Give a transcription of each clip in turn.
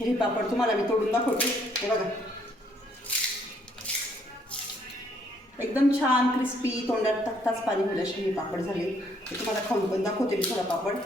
हे पापड तुम्हाला मी तोडून दाखवते. हे बघा. एकदम छान क्रिस्पी तोंडात टाकताच पाणी मिळाशी हे पापड झाले. ते तुम्हाला खाऊन पण दाखवते मी थोडा पापड.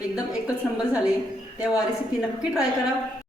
एकदम एकच नंबर झाले. तेव्हा रेसिपी नक्की ट्राय करा.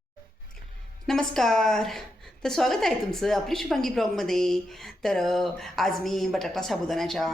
नमस्कार. तर स्वागत आहे तुमचं आपली शुभांगी ब्लॉगमध्ये. तर आज मी बटाटा साबुदाण्याच्या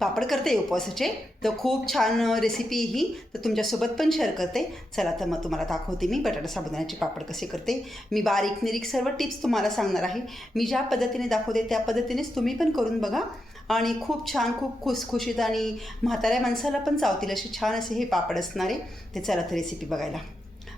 पापड करते उपवासाचे. तर खूप छान रेसिपी ही. तर तुमच्यासोबत पण शेअर करते. चला तर मग तुम्हाला दाखवते मी बटाटा साबुदाण्याचे पापड कसे करते. मी बारीक निरीक सर्व टिप्स तुम्हाला सांगणार आहे. मी ज्या पद्धतीने दाखवते त्या पद्धतीनेच तुम्ही पण करून बघा. आणि खूप छान खूप खुसखुशीत आणि म्हाताऱ्या माणसाला पण चावतील असे छान असे हे पापड असणारे. ते चला तर रेसिपी बघायला.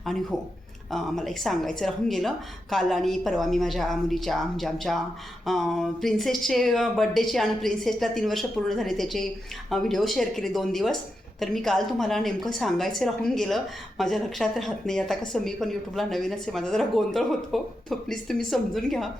आणि हो मला एक सांगायचं राहून गेलं. काल आणि परवा मी माझ्या मुलीच्या म्हणजे आमच्या प्रिन्सेसचे बड्डेचे आणि प्रिन्सेसला तीन वर्ष पूर्ण झाले त्याचे व्हिडिओ शेअर केले दोन दिवस. तर मी काल तुम्हाला नेमकं सांगायचं राहून गेलं. माझ्या लक्षात राहत नाही. आता कसं मी पण यूट्यूबला नवीन असे माझा जरा गोंधळ होतो. तो प्लीज तुम्ही समजून घ्या.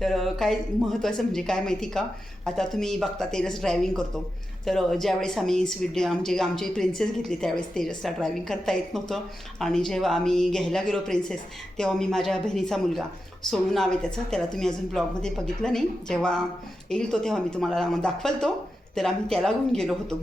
तर काय महत्त्वाचं म्हणजे काय माहिती का? आता तुम्ही बघता तेजस ड्रायव्हिंग करतो. तर ज्यावेळेस आम्ही स्वीट म्हणजे आमची प्रिन्सेस घेतली त्यावेळेस तेजसला ड्रायव्हिंग करता येत नव्हतं. आणि जेव्हा आम्ही घ्यायला गेलो प्रिन्सेस तेव्हा मी माझ्या बहिणीचा मुलगा सोनू नाव आहे त्याचं. त्याला तुम्ही अजून ब्लॉगमध्ये बघितलं नाही. जेव्हा येईल तो तेव्हा मी तुम्हाला दाखवाल तो तर आम्ही त्याला घेऊन गेलो होतो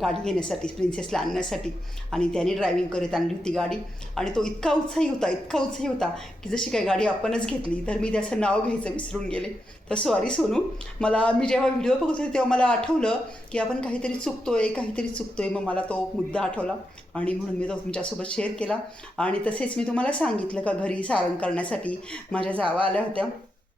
गाडी घेण्यासाठी प्रिन्सेसला आणण्यासाठी. आणि त्याने ड्रायव्हिंग करत आणली होती गाडी. आणि तो इतका उत्साही होता इतका उत्साही होता की जशी काय गाडी आपणच घेतली तर मी त्याचं नाव घ्यायचं विसरून गेले. तर सॉरी सोनू मला मी जेव्हा व्हिडिओ बघत होते तेव्हा मला आठवलं की आपण काहीतरी चुकतोय काहीतरी चुकतोय मग मला तो मुद्दा आठवला. आणि म्हणून मी तो तुमच्यासोबत शेअर केला. आणि तसेच मी तुम्हाला सांगितलं का घरी सारण करण्यासाठी माझ्या जावा आल्या होत्या.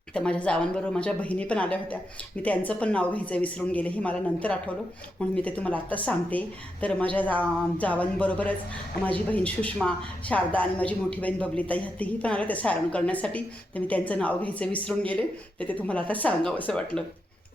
तर माझ्या जावांबरोबर माझ्या बहिणी पण आल्या होत्या. मी त्यांचं पण नाव घ्यायचं विसरून गेले हे मला नंतर आठवलं. म्हणून मी ते तुम्हाला आत्ताच सांगते. तर माझ्या जा जावांबरोबरच माझी बहीण सुषमा शारदा आणि माझी मोठी बहीण बबलिता ह्या तिघी पण आल्या त्या सारण करण्यासाठी. तर मी त्यांचं नाव घ्यायचं विसरून गेले. तर ते तुम्हाला आता सांगावं असं वाटलं.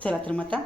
चला तर मग आता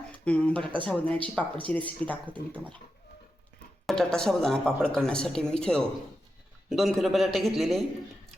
बटाटा सावधानाची पापडची रेसिपी दाखवते मी तुम्हाला. बटाटा सावधाना पापड करण्यासाठी मी इथे हो, दोन किलो बटाटे घेतलेले.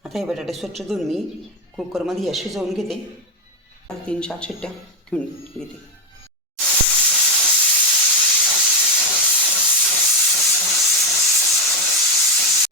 आता हे बटाटे स्वच्छ धुवून मी कुकरमध्ये या शिजवून घेते. तीन चार शिट्ट्या घेऊन घेते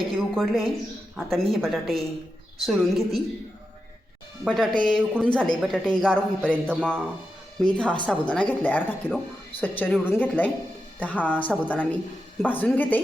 की उकडले. आता मी हे बटाटे सोलून घेते. बटाटे उकडून झाले. बटाटे गार होईपर्यंत मग मी इथं हा साबुदाणा घेतला आहे अर्धा किलो. स्वच्छ निवडून घेतला आहे तर हा साबुदाणा मी भाजून घेते.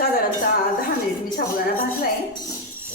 साधारणतः दहा मिनिट मी साबुदाणा भाजला आहे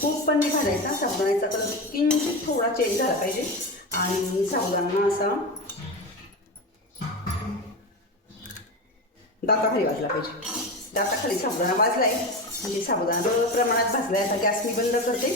खूप पण नाही भाजायचा साबुदाण्याचा कलर किंचित थोडा चेंज झाला पाहिजे. आणि साबुदाणा असा दाताखाली वाजला पाहिजे. दाताखाली साबुदाणा भाजला आहे म्हणजे साबुदाणा बरोबर प्रमाणात भाजला आहे आता गॅस मी बंद करते.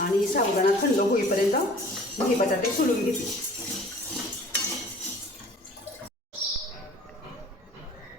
आणि साबुदाणा थंड होईपर्यंत मी हे बटाटे सोडून घेते.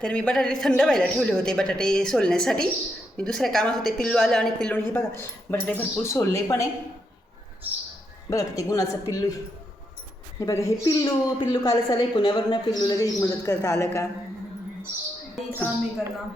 तर मी बटाटे थंड व्हायला ठेवले होते बटाटे सोलण्यासाठी. मी दुसऱ्या कामात होते पिल्लू आलं आणि पिल्लूने हे बघा बटाटे भरपूर सोलले पण आहे. बघा किती गुणाचं पिल्लू आहे. हे बघा हे पिल्लू पिल्लू कालच आलं पुण्यावरनं पिल्लूला काही मदत करता आलं का? काम मी करणार.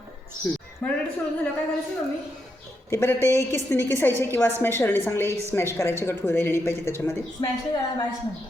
बटाटे सुरू झालं काय करायचं मम्मी? ते बटाटे किस्तीने किसायचे किंवा स्मॅशरने चांगले स्मॅश करायचे गठुळे राहिली पाहिजे त्याच्यामध्ये? स्मॅश नाही झाला मॅश नाही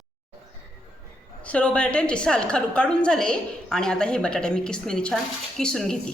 सर्व बटाट्यांचे साल खालू काढून झाले आणि आता हे बटाटे मी किसणीने छान किसून घेते.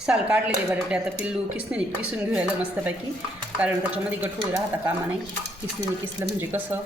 साल काढलेले बटाटे आता पिल्लू किसणीने किसून घेऊया मस्तपैकी कारण त्याच्यामध्ये गठूळ राहता कामा नाही किसणीने किसलं म्हणजे कसं?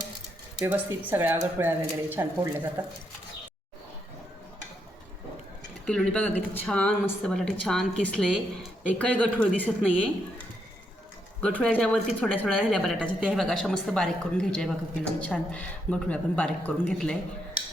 व्यवस्थित सगळ्या गठुळ्या वगैरे छान फोडल्या जातात. पिल्लूने बघा किती छान मस्त बटाटे छान किसले. एकही गठूळ दिसत नाही आहे गठुळ्याच्या वरती थोड्या थोड्या राहिल्या बटाट्याच्या. त्या हे बघा अशा मस्त बारीक करून घ्यायच्या आहे बघा पिल्लूने छान गठुळ्या पण बारीक करून घेतलं आहे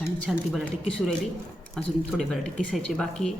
आणि छान ती बटाटे किसू राहिली. अजून थोडे बटाटे किसायचे बाकी.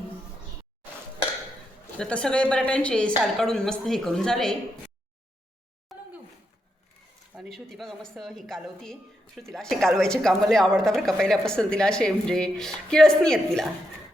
तर आता सगळे बटाट्यांचे साल काढून मस्त हे करून झाले. आणि श्रुती बघा मस्त ही कालवती श्रुतीला असे कालवायचे काम मला आवडतात बरं का. पहिल्यापासून तिला असे म्हणजे किळसणी नाही आहेत तिला.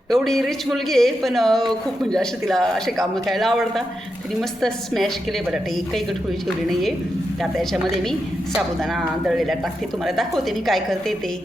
एवढी रिच मुलगी आहे पण खूप म्हणजे असे तिला असे कामं करायला आवडतात. तिने मस्त स्मॅश केले बटाटे काही गठुळी ठेवली नाही आहे तर आता याच्यामध्ये मी साबुदाणा दळलेला टाकते तुम्हाला दाखवते मी काय करते ते.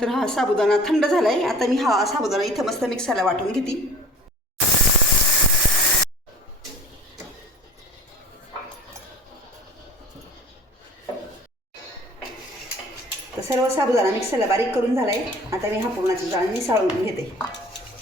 तर हा साबुदाणा थंड झाला आहे आता मी हा साबुदाणा इथं मस्त मिक्सरला वाटून घेते. सर्व साबुदाणा मिक्सरला बारीक करून झाला आहे आता मी हा पूर्णाच्या जाळीने चाळून घेते.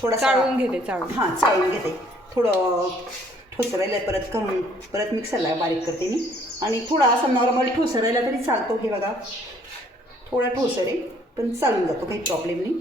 थोडासा चाळून घेते चाळून. हां चाळून घेते. थोडं ठोसर राहिलं परत करून परत मिक्सरला बारीक करते मी. आणि थोडा असा नॉर्मल ठोसर राहिला तरी चालतो हे बघा. थोडा ठोसर आहे पण चालून जातो काही प्रॉब्लेम नाही.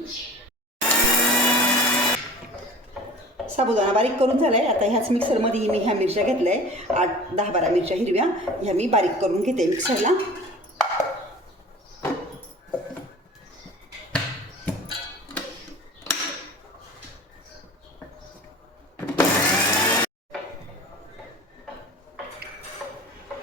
साबुदाणा बारीक करून झाला आहे आता ह्याच मिक्सरमध्ये मी ह्या मिरच्या घेतल्या आहे आठ दहा बारा मिरच्या हिरव्या. ह्या मी बारीक करून घेते मिक्सरला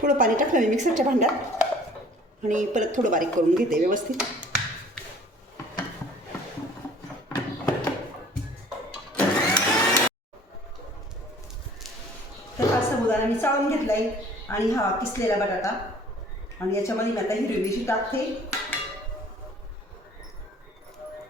थोडं पाणी टाकलं मी मिक्सरच्या भांड्यात आणि परत थोडं बारीक करून घेते व्यवस्थित. तर हा समुदाला मी चाळून घेतला आहे आणि हा किसलेला बटाटा. आणि याच्यामध्ये मी आता हिरवी मिरची टाकते.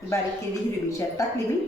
बारीक केली हिरवी मिरची टाकली मी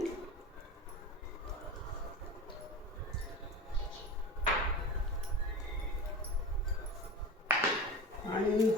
आणि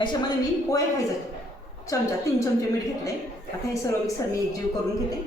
याच्यामध्ये मी पोहे खायचं चमचा तीन चमचे मीठ घेतले आता हे सर्व मिक्सर मी एकजीव करून घेते.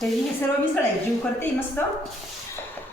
तर हे सर्व मिसळ आहे जीव करते मस्त.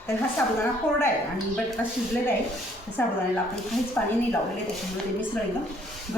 तर हा साबुदाणा कोरडा आहे आणि बटका शिजलेला आहे. तर साबुदाण्याला आपण काहीच पाणी नाही लावलेलं आहे त्याच्यामुळे ते मिसळ एकदम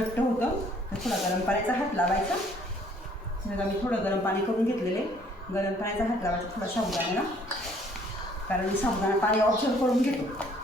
घट्ट होतं. तर थोडा गरम पाण्याचा हात लावायचा. मग मी थोडं गरम पाणी करून घेतलेलं आहे. गरम पाण्याचा हात लावायचा थोडा साबुदाण्याला. कारण मी साबुदाणा पाणी ऑब्झर्व करून घेतो.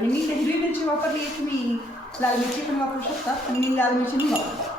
आणि मी म्हणजे ते हिरवी मिरची वापरली आहे तुम्ही लाल मिरची पण वापरू शकता पण मी लाल मिरची नाही वापरतो.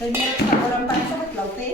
तर मी गरम पाण्याचा हात लावते.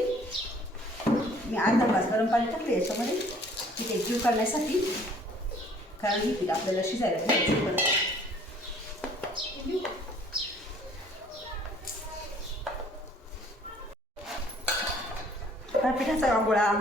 मी अर्धा ग्लास गरम पाणी टाकले याच्यामध्ये. तिथे ते जीव करण्यासाठी कारण ही पीठ आपल्याला शिजायला पाहिजे परत हा पिठाचा गोळा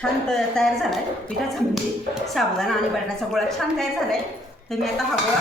छान त तयार झाला आहे पिठाचा म्हणजे साबुदाणा आणि बटाट्याचा गोळा छान तयार झाला आहे तर मी आता हा गोळा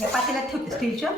या पातेल्यात ठेवते स्टीलच्या.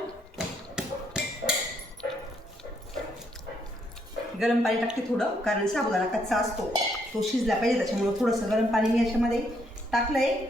गरम पाणी टाकते थोडं कारण साबुदाणा कच्चा असतो. तो शिजला पाहिजे त्याच्यामुळं थोडंसं गरम पाणी मी याच्यामध्ये टाकलं आहे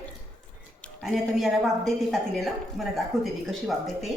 आणि आता मी याला वाफ देते पातेल्याला. मला दाखवते मी कशी वाफ देते.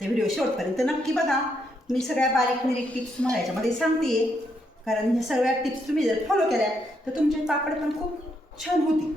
ते व्हिडिओ शेवटपर्यंत नक्की बघा. मी सगळ्या बारीक निरीक टिप्स तुम्हाला याच्यामध्ये सांगते कारण ह्या सगळ्या टिप्स तुम्ही जर फॉलो केल्या तर तुमचे पापड पण खूप छान होतील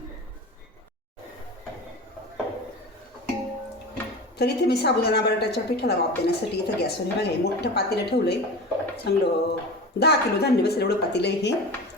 तर इथे मी साबुदाणा बटाट्याच्या पिठाला वाफ देण्यासाठी इथं गॅसवर हे बघा हे मोठं पातेलं ठेवलं आहे चांगलं दहा किलो धान्य बसेल एवढं पातेलं आहे हे.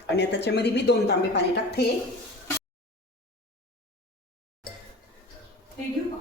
आणि आता त्याच्यामध्ये मी दोन तांबे पाणी टाकते ते घेऊ का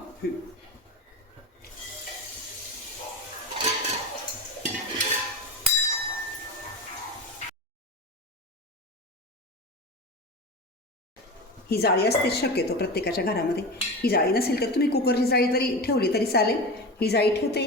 ही जाळी असते शक्यतो प्रत्येकाच्या घरामध्ये. ही जाळी नसेल तर तुम्ही कुकरची जाळी तरी ठेवली तरी चालेल. ही जाळी ठेवते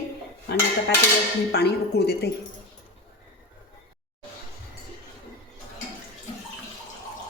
आणि आता पातेल्यावर मी पाणी उकळू देते.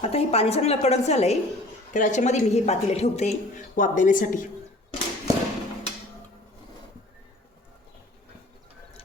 आता हे पाणी चांगलं कडक झालं आहे तर याच्यामध्ये मी हे पातेले ठेवते वाफ देण्यासाठी.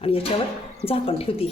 आणि याच्यावर झाकण ठेवते.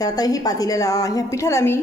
तर आता ही पातेल्याला ह्या पिठाला मी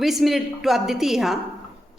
वीस मिनिट टॉप देते हा.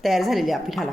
तयार झालेल्या पिठाला.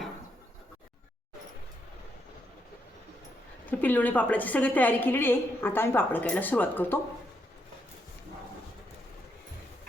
तर पिल्लोणी पापडाची सगळी तयारी केलेली आहे. आता आम्ही पापड करायला सुरुवात करतो.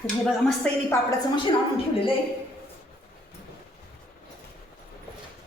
तर हे बघा मस्त आहे पापडाचं मशीन आणून ठेवलेलं आहे.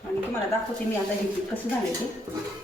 आणि तुम्हाला दाखवते मी आता हे कसं झालं ते.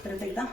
परत एकदा.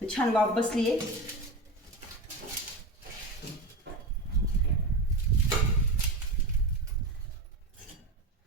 छान वाफ बसली आहे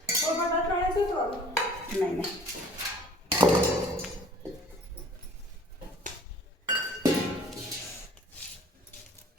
हो, बटाटा टाळायचं होतं. नाही नाही.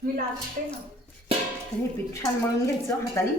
मी लाजते ना. तर हे पीठ छान मळून घ्यायचं हाताने.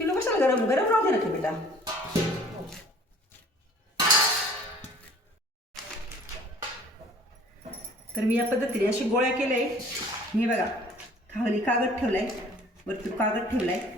पिलू कशाला गरम? गरम राहते ना बेटा तर मी या पद्धतीने अशी गोळ्या केल्या आहे मी बघा खाली कागद ठेवला आहे वरती कागद ठेवला आहे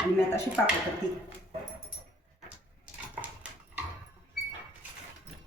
आणि मी आता अशी पापड करते.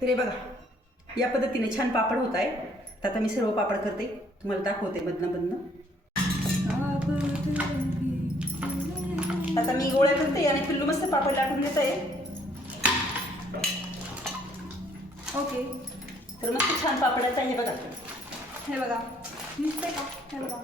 तर हे बघा या पद्धतीने छान पापड होत आहे. तर आता मी सर्व पापड करते. तुम्हाला दाखवते मधनं मधनं आता मी गोळ्या करते आणि पिल्लू मस्त पापड लाटून घेत आहे. ओके. तर मस्त छान पापडाचं आहे बघा. हे बघा. दिसते का? हे बघा.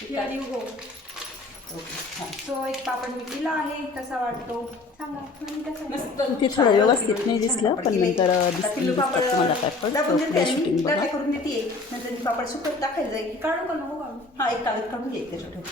Here you go. ओके छान सो एक पापड मी केला आहे कसा वाटतो? थोडं व्यवस्थित नाही दिसलं, पण नंतर. लाटा करून देते नंतर पापड सुकत टाकायला जाईल काढू का नको काढू हा एक कागद काढून घे त्याच्यात ठेव.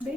दे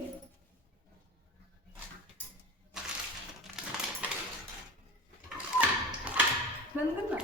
बंद कर ना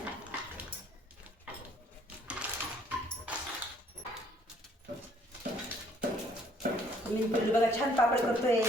मी पिल्लू बघा छान पापड करतोय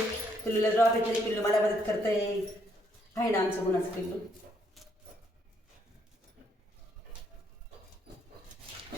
पिल्लूला ड्रॉप पिल्लू मला मदत करतोय. आहे ना आमचं गुणाचं पिल्लू?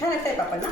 छान लागतंय पापड ना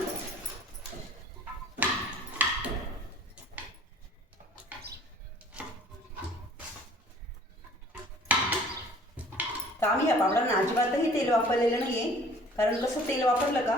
तर आम्ही या पापडांना अजिबातही तेल वापरलेलं नाही आहे कारण कसं तेल वापरलं का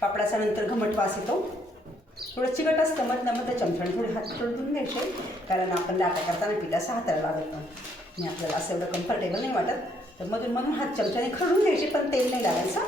पापडाचा नंतर घमट वास येतो. थोडं चिकट असतं मग मग त्या चमच्याने थोडे हात तोडून घ्यायचे कारण आपण लाटा करताना पिठाचा हाताला लागत नाही. आणि आपल्याला असं एवढं कम्फर्टेबल नाही वाटत. तर मधून मधून हात चमच्याने खडून घ्यायचे पण तेल नाही लागायचं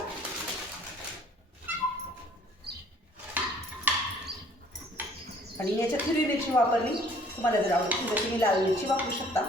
आणि याच्यात हिरवी मिरची वापरली. तुम्हाला जर आवडत तर तुम्ही लाल मिरची वापरू शकता.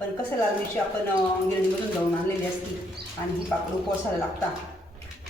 पण कसं लाल मिरची आपण गिरणीमधून जाऊन आणलेली असती आणि ही पापड उपवासाला लागता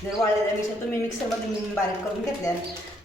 जर वाळलेल्या मिरच्या तुम्ही मिक्सरमध्ये बारीक करून घेतल्या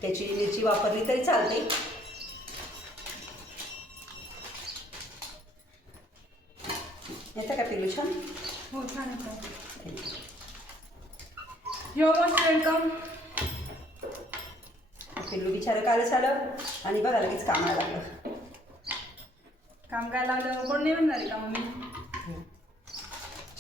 त्याची मिरची वापरली तरी चालते. येतं का पिलू छान? हो छान आहे यो मोस्ट वेलकम पिल्लू बिचारं कालच आलं आणि बघा लगेच कामाला लागलं. काम काय लागलं? कोण नाही म्हणणार का मम्मी?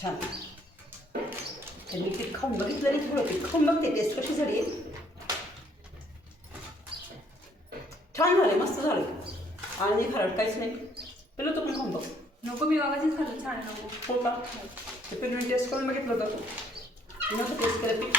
छान. तर मी पीठ खाऊन बघितलं नाही थोडं पीठ खाऊन बघते टेस्ट कशी झाली आहे छान झाले मस्त झाले. आणि खरड काहीच नाही. पिल्लू तू पण खाऊन बघ. नको मी वागाचीच खाल्लं छान नको. हो का? ते मी टेस्ट करून बघितलं होतं नको टेस्ट केलं पीठ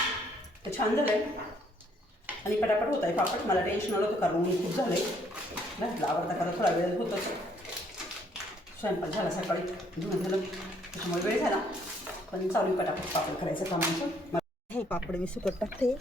ते छान झालं आहे आणि पटापट होत आहे पापड. मला टेन्शन आलं होतं कारण ऊन खूप झालं. आहे घातलं आवडता करा थोडा वेळ होतच. स्वयंपाक झाला सकाळी. धुणं झालं. त्याच्यामुळे वेळ झाला. पण चालू पटापट पापड करायचं काम आमचं. मला हे पापड मी सुकट टाकते.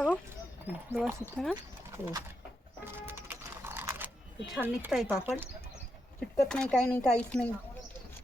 गो व्यवस्थित ना हो छान निघत आहे पापड. चिटकत नाही काही नाही काहीच नाही.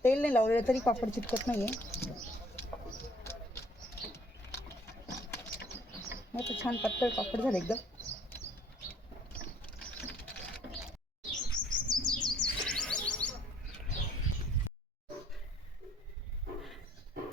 तेल नाही लावलेलं तरी पापड चिटकत नाही आहे मग छान पातळ पापड झाले एकदम.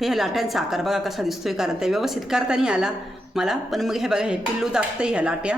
ते ह्या लाट्यांचा आकार बघा कसा दिसतोय कारण ते व्यवस्थित करता नाही आला. मला पण मग हे बघा हे पिल्लू दाबतंय ह्या लाट्या.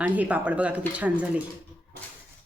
आणि हे पापड बघा किती छान झाले.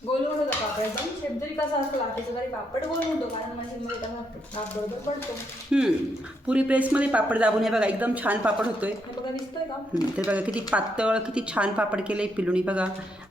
गोल होत होता पापड. एकदम शेप जरी कसा असतो लाटेचा तरी पापड गोल होतो कारण मशीनमध्ये दाब बरोबर पडतो. हम्म, पुरी प्रेसमध्ये पापड दाबून हे बघा एकदम छान पापड होतोय. हे बघा दिसतोय का? हम्म, ते बघा किती पातळ किती छान पापड केलंय पिलुणी बघा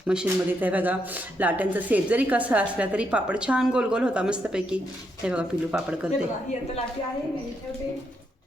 मशीनमध्ये. ते बघा लाट्यांचा सेट जरी कसा असला तरी पापड छान गोल गोल होता मस्तपैकी. हे बघा पिलू पापड हे करते बघा ही आता आहे मी ठेवते.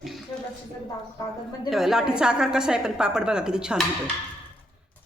हे बघा लाटीचा आकार कसा आहे पण पापड बघा किती छान होतोय.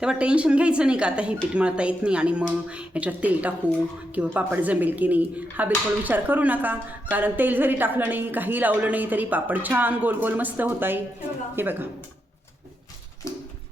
तेव्हा टेन्शन घ्यायचं नाही का? आता हे पीठ मळता येत नाही आणि मग याच्यात तेल टाकू किंवा पापड जमेल की नाही? हा बिलकुल विचार करू नका. कारण तेल जरी टाकलं नाही काही लावलं नाही तरी पापड छान गोल गोल मस्त होत आहे. हे बघा.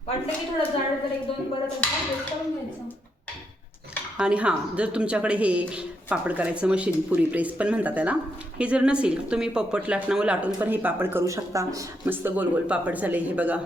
वाटलं की थोडं जाड तर एक दोन परत असं पेस्ट करून घ्यायचं. आणि हां जर तुमच्याकडे हे पापड करायचं मशीन पुरी प्रेस पण म्हणतात त्याला हे जर नसेल तुम्ही पप्पट लाटणावर लाटून पण हे पापड करू शकता. मस्त गोल गोल पापड झाले हे बघा.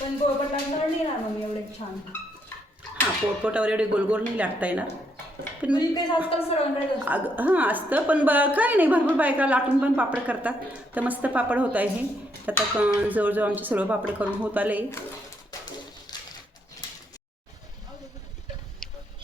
पण लागणार नाही ना मग एवढे छान. हां पोटपोटावर एवढे गोल गोल नाही लाटता येणार. पण म्हणजे तेच आजकाल सर्वांकडे असतं. अग हां असतं पण ब काय नाही भरपूर बायका लाटून पण पापड करतात. तर मस्त पापड होत आहे हे. आता क- जवळजवळ आमचे सर्व पापड करून होत आले.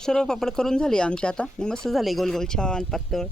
सर्व पापड करून झाले आमचे आता. आणि मस्त झाले गोल गोल छान पातळ.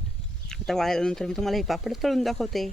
आता वाळल्यानंतर मी तुम्हाला हे पापड तळून दाखवते.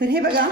तर हे बघा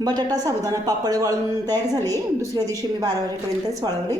बटाटा साबुदाणा पापड वाळून तयार झाले. दुसऱ्या दिवशी मी बारा वाजेपर्यंतच वाळवले.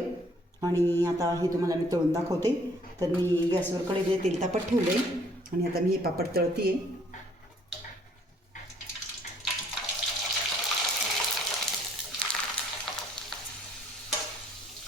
आणि आता हे तुम्हाला मी तळून दाखवते. तर मी गॅसवर कडे तेल तापत ठेवले आणि आता मी हे पापड तळते आहे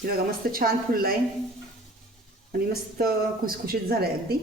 बघा मस्त छान फुलला आहे आणि मस्त खुसखुशीत झालं आहे अगदी.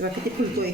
तेव्हा किती फुलतोय.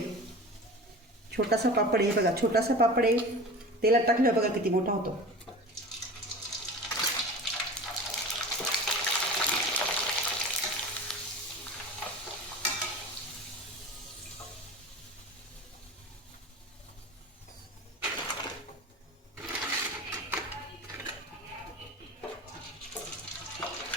छोटासा पापड आहे बघा. छोटासा पापड आहे. तेलात टाकल्यावर बघा किती मोठा होतो.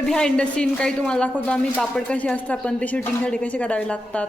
तर बिहाइंड द सीन काही तुम्हाला दाखवतो आम्ही पापड कसे असतात पण ते शूटिंगसाठी कसे करावे लागतात.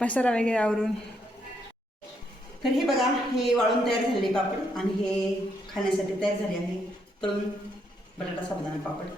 पसारा वगैरे आवरून. तर हे बघा हे वाळून तयार झालेले पापड आणि हे खाण्यासाठी तयार झाले आहे तळून बटाटा साबुदाणा पापड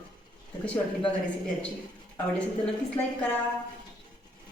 तर कशी वाटली बघा रेसिपी आजची? आवडली असेल तर नक्कीच लाईक करा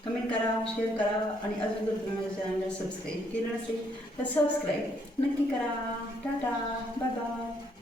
कमेंट करा शेअर करा आणि अजून जर तुम्ही माझ्या चॅनलला सबस्क्राईब केलं नसेल तर सबस्क्राईब नक्की करा. टाटा बाय बाय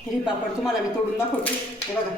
हे पापड तुम्हाला मी तोडून दाखवते. हे बघा.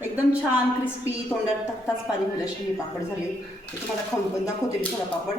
एकदम छान क्रिस्पी तोंडात टाकताच पाणी होईल असे हे पापड झाले. तुम्हाला खाऊन पण दाखवते मी थोडा पापड.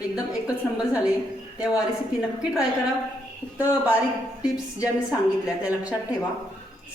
एकदम एकच नंबर झाले. तेव्हा रेसिपी नक्की ट्राय करा. फक्त बारीक टिप्स ज्या मी सांगितल्या त्या लक्षात ठेवा.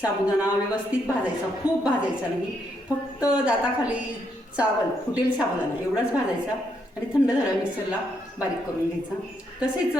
साबुदाणा व्यवस्थित भाजायचा खूप भाजायचा नाही. फक्त दाताखाली चावल फुटेल साबुदाणा एवढाच भाजायचा आणि थंड झाला मिक्सरला बारीक करून घ्यायचा. तसेच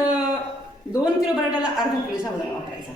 दोन किलो बटाट्याला अर्धा किलो साबुदाणा वापरायचा.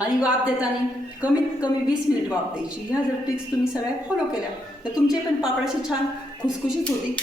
आणि वाफ देताना कमीत कमी वीस मिनिट वाफ द्यायची. ह्या जर ट्रिक्स तुम्ही सगळ्या फॉलो केल्या तर तुमचे पण पापडाशी छान खुसखुशीत होती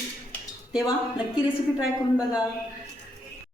तेव्हा नक्की रेसिपी ट्राय करून बघा.